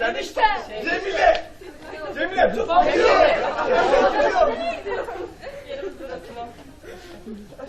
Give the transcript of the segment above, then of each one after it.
Enişte. Cemile! Cemile tut!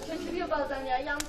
Şaşırıyor bazen ya. Yalnız.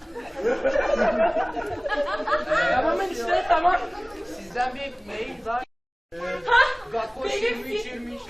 Tamam enişte tamam. Sizden bir mail daha. Gakko benim 23 23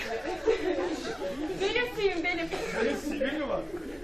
Benim suyum benim. Senin sivil mi var?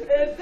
Evet.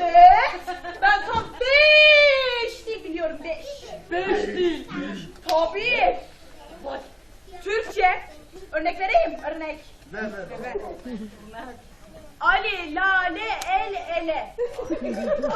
Ben tam beş dil biliyorum. Beş. Beş dil. Tabii. Bak, Türkçe. Örnek vereyim. Örnek. Ver ver. Ali, lale, el, ele.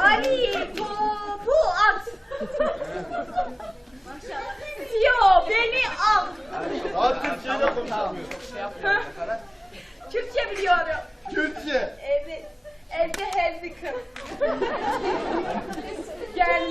Ali, topu at. Tiyo, beni al. Daha konuşamıyor. yapmıyorum o kadar. Türkçe biliyorum. Türkçe. Evet. Evde helvikım.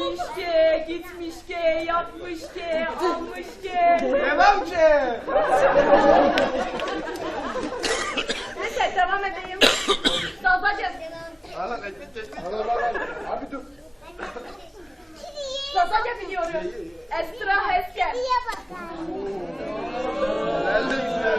Gelmiş ki, gitmiş ki, yapmış ki, almış ki. Devam ki. Neyse devam edeyim. Sazacım. Ana ne geçti? Abi dur. Sazaca biliyorum. Estra Hesken. Geldi bize.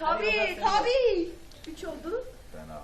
Tabii, tabii. Üç oldu.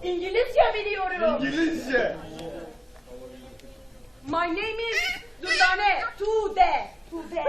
İngilizce biliyorum. İngilizce. My name is Durdane. Tude. Tude.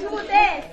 Tude.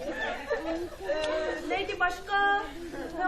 Ee, neydi başka?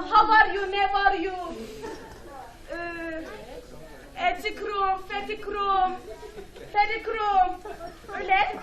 How are you? Ne are you? Ee, etikrum, fetikrum, ferikrum. Öyle.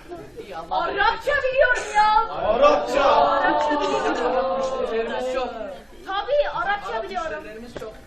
Arapça biliyorum ya. Arapça. Arapça biliyorum. Tabii Arapça biliyorum.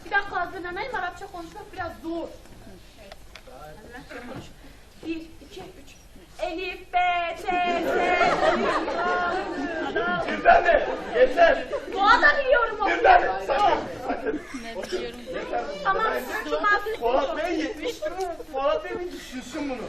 Bir dakika hazırlanayım. Arapça konuşmak biraz zor. Bir, iki, üç. Elif, B, T, T, Bir tane. Yeter. Doğa da biliyorum o. Bir tane. Sakın. Tamam, tutmaz. Polat Bey yetmiştir bu. Polat Bey bir düşünsün bunu.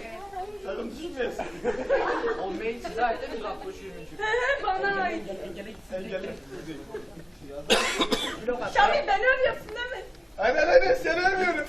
Sakın düşmeyesin. O mail size ait değil mi Gakko 23 Bana ait. Engelli. Şahin beni övüyorsun değil mi? Aynen aynen seni övmüyorum.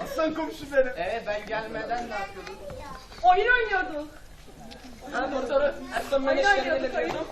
Aslan komşu benim. Ee ben gelmeden ne yapıyordun? Oyun oynuyorduk. Ha doktoru. Aslan oynuyorduk oyun.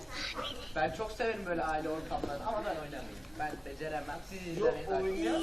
Ben çok severim böyle aile ortamlarını ama ben oynamayayım. Ben beceremem. Siz izlemeyi takip Oynuyor.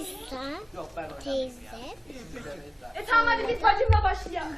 Yok ben oynamayayım ya. Siz izlemeyi E tamam hadi biz bacımla başlayalım.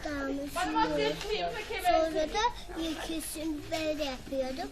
Bana bahsetmeyeyim mi kemer? Sonra da ikisini böyle yapıyordum.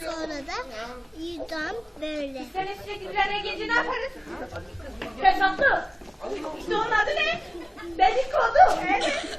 Sonra da yüzden böyle. Sen sekizlere gece ne yaparız? Hesaplı. İşte onun adı ne? Dedikodu. Evet.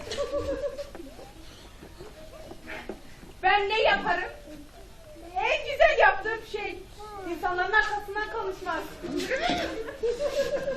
Ben ne yaparım? En güzel yaptığım şey insanların arkasından konuşmak.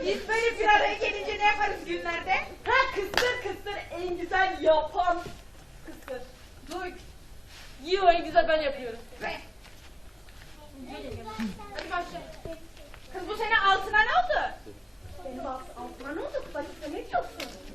Biz böyle bir araya gelince ne yaparız günlerde? Ha kıstır kıstır en güzel yapan kıstır. Duy. Yo en güzel ben yapıyorum. Ve. Hadi başla. Kız bu sene altına ne oldu? Benim alt- Ну,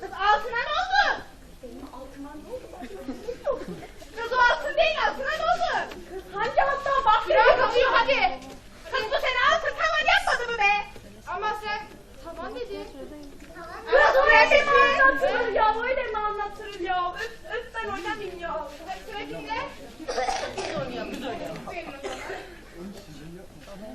так,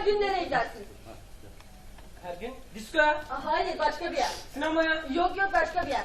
Her gün nereye gidersin? Her gün diskoya, Aa, hayır başka bir yer. sinemaya, Yok yok başka bir yer.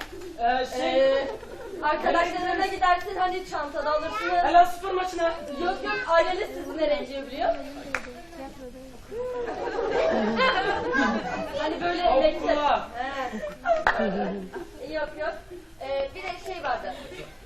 ee, şey, Ee, arkadaşlarına gidersin hani çantada alırsınız. helal spor maçına. Yok yok aileniz sizi nereye gidiyor? hani böyle Okula. He. yok yok. Ee, bir de şey vardı.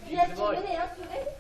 Diğer kelime ne ya? Söyle.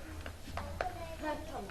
Ha, tamam.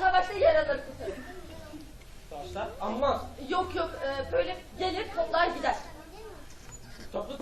Savaşta yaraları kurtarır. Savaşlar, ambulans, Yok yok e, böyle gelir toplar gider. toplu,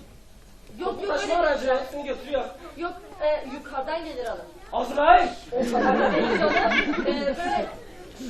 Yok toplu yok taşıma öyle aracı, değil. hepsini götürüyor. Yok e, yukarıdan gelir alır. Azrail, O kadar da değil canım. E, böyle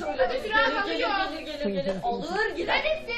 şöyle gelir gelir gelir gelir gelir gelir alır gider. Bitti.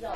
Ya,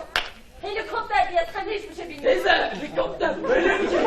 helikopter diye sen de hiçbir şey bilmiyorsun. teyze, helikopter, böyle bir şey.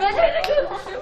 Ben öyle görmüşüm.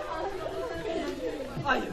Hayır.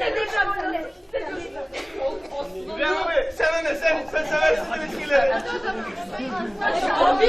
Ben de diyeceğim sana. İbrahim abi sen ne sen sen seversin ilişkileri. Abi.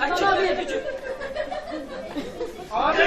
Erkekler de küçük. Abi!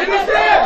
Enişte!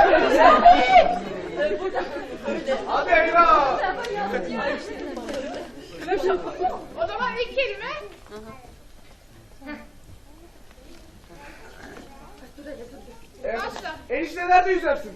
Abi eyvah! O zaman ilk kelime. Başla. Enişte nerede yüzersin?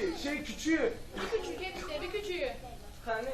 Ki. Şey küçüğü. Bir küçük enişte, bir küçüğü. Hani?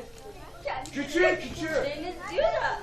Küçüğü küçüğü. Deniz diyor da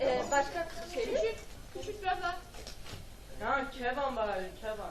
e, başka şey Küçük, küçük biraz daha. Ha keban bari keban.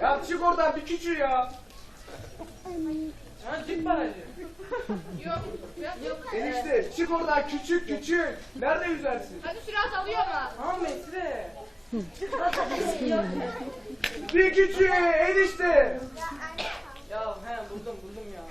Ya çık oradan bir küçüğü ya. Ha cip bari. Yok, biraz yok. Enişte çık oradan küçük küçük. Nerede yüzersin? Hadi süre azalıyor ama. Ha metre. Bir küçüğü enişte. Buldum buldum ya.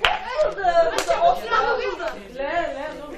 Burada, burada, O süre azalıyordu. Le le dur.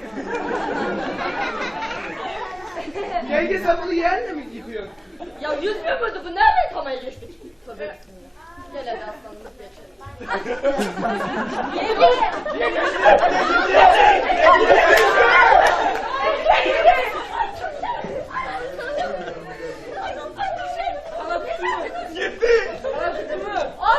Yenge sen bunu yeğenle mi gidiyorsun? Ya yüzmüyor muydu bu? Nerede kamaya geçtik? Tövbe bismillah. Gel hadi aslanımız geçelim. Gitti.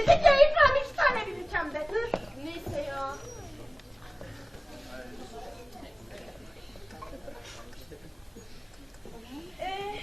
Bildik ya İbrahim iki tane bileceğim de. Neyse ya. Ee,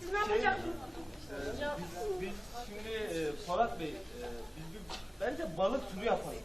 siz ne yapacaksınız? Biz şimdi e, Polat Bey, e, biz bir, bence balık turu yapalım.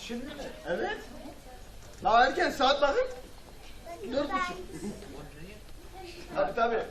Şimdi mi? Evet. Daha erken saat bakın. Dört buçuk. Tabii tabii.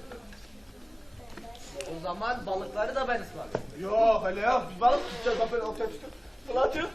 O zaman balıkları da ben ısmarlayayım. Yok hele yok. Biz balık tutacağız. Aferin ortaya çıkın. Fırlatın.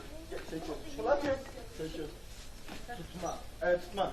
Çekiyor. Fırlatın. Çekiyor. Tutma. Evet tutma.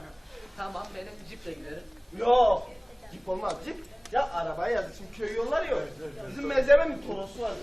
Tamam benim ciple giderim. Yok. Cip olmaz. Cip ya arabaya yazdı. Şimdi köy yolları yok. Bizim mezemenin torosu vardı.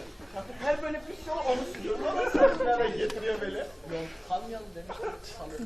Her böyle bir yol onu sürüyor. Onu sürüyor. getiriyor böyle. Kalmayalım demiştim. Kalır.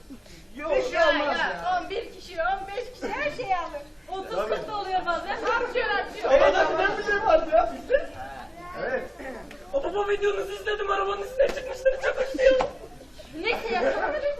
Yok bir şey olmaz ya. 11 kişi, 15 kişi her şeyi alır. 30 40 da oluyor bazen. Atıyor, atıyor. Evet ne bir şey vardı ya bizde. Evet. O baba videonuzu izledim arabanın üstüne çıkmıştır çok hoşluyor. Neyse ya tamam hadi.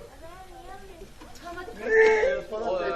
Polat Bey,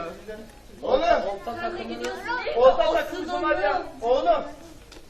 Oğlum. Olta takımını? Olta var ya. oğlum.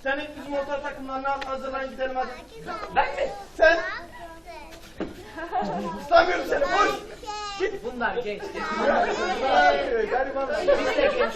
Sen ilk bizim olta takımlarına al, hazırlan gidelim hadi. Ben mi? Sen. İstemiyorum seni boş. Bunlar genç. Biz de genç.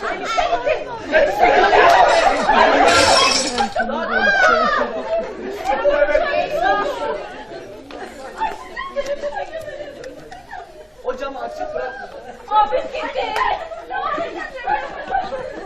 O camı açık bırakma. Abi gitti.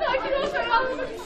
Sakin ol değil.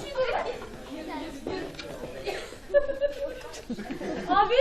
Abi.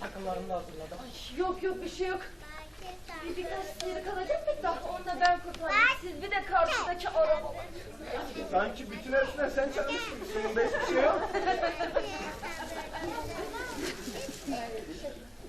Takımlarını da hazırladım. Yok yok bir şey yok. Bir birkaç sıyırı kalacaktık da onu da ben kurtardım. Siz bir de karşıdaki araba. Sanki bütün hepsine sen çalışmışsın. Bunda hiçbir şey yok.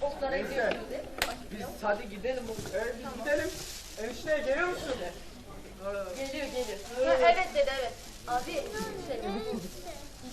Oklara değil mi? Biz hadi gidelim. Evet biz gidelim. Enişte geliyor musun? Geliyor geliyor. Ha, evet dedi evet. Abi şey.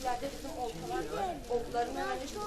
İleride bizim oltalar var. Okların hemen üstünde.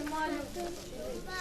E malum.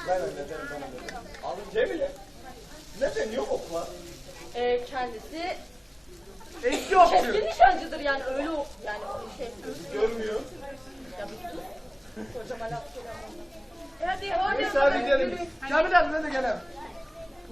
Ben hallederim ben hallederim. Alın Cemile. Neden yok okula? E, kendisi Eski okuyor. keskin nişancıdır yani öyle ok yani öyle şey. Görmüyor. Ya bir sus. Kocaman laf söylemem. Hadi hadi. Neyse hadi gidelim. Abi ben de gelelim.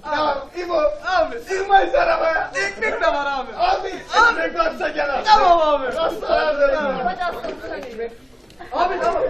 Ya İbo abi sığmayız arabaya. Ekmek de var abi. Abi ekmek varsa gel abi. Tamam abi. Hadi sen de. Abi tamam.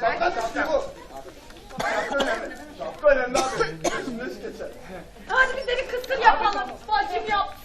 Şapka düştü bu. Şapka önemli. Şapka önemli abi. Gözümüz geçer. Hadi biz de bir kısır yapalım. Bacım yapsın.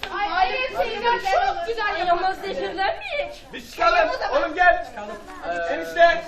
Ay hayır teyzem çok güzel yapar. Ama zehirlenmiş. Biz çıkalım. Oğlum gel. Enişte.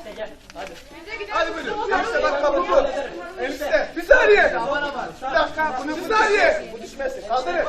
Bize gidelim. Hadi buyurun. Enişte bak kabuklu. Enişte. Bir saniye. Bana bak. Bir dakika. Bunu bir saniye. Bu düşmesin. Kaldırın.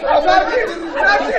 Sakin. Sakin.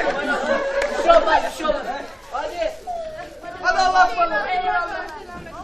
Bir şey olmaz bir şey olmaz. Hadi. Hadi Allah'a ısmarladık. Eyvallah.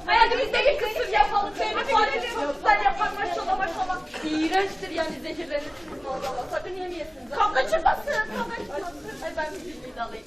Hadi biz de bir kısır yapalım. Benim tuvalete güzel yapar maşallah maşallah. İğrençtir yani zehirlenirsiniz valla. Sakın yemeyesiniz. Kan kaçırmasın. Kaçırmasın. Ay ben bir alayım.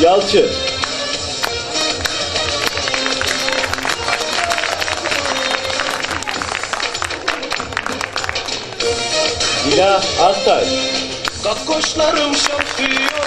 Yalçın. Dila Aktaş. Kakkoşlarım şampiyon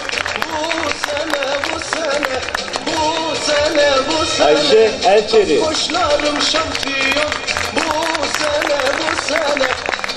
bu sene bu sene bu sene bu sene Ayşe Elçeri. Kakkoşlarım şampiyon bu sene bu sene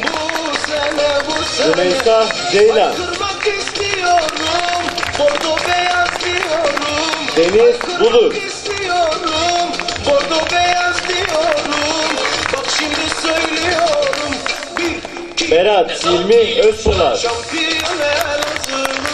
bu sene bu sene Rümeysa Ceylan. Kırmak Deniz istiyorum bordo beyaz diyorum Bak şimdi söylüyorum bir iki Berat İlmi Özpınar. Şampiyon Elazığ'ım,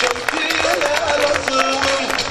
şampiyon Elazığ'ım.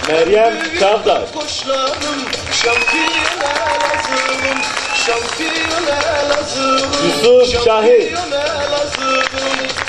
Meryem Çavdar. Koçlarım, şampiyon Elazığ'ım, şampiyon Elazığ'ım. Yusuf Şahin. Şampiyon Elazığ'ım,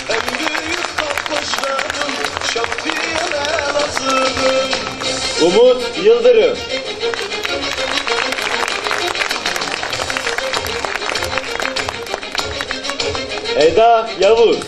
Umut Yıldırım. Eda Yavuz.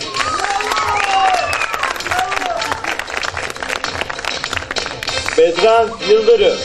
Bedran Yıldırım.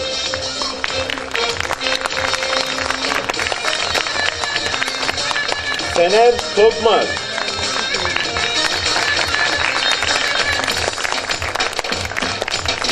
Senem Tokmaz.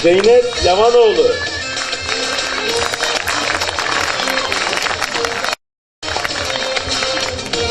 Zeynep Yamanoğlu.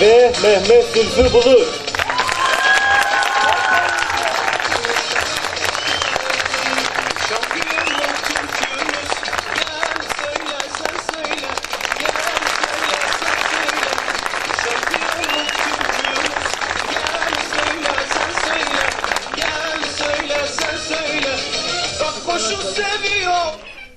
Ve Mehmet Zülfü Bulut.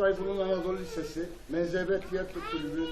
Oktay Bulun Anadolu Lisesi, Menzebe Tiyatro Kulübü,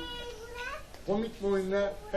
Komik Oyun'a hep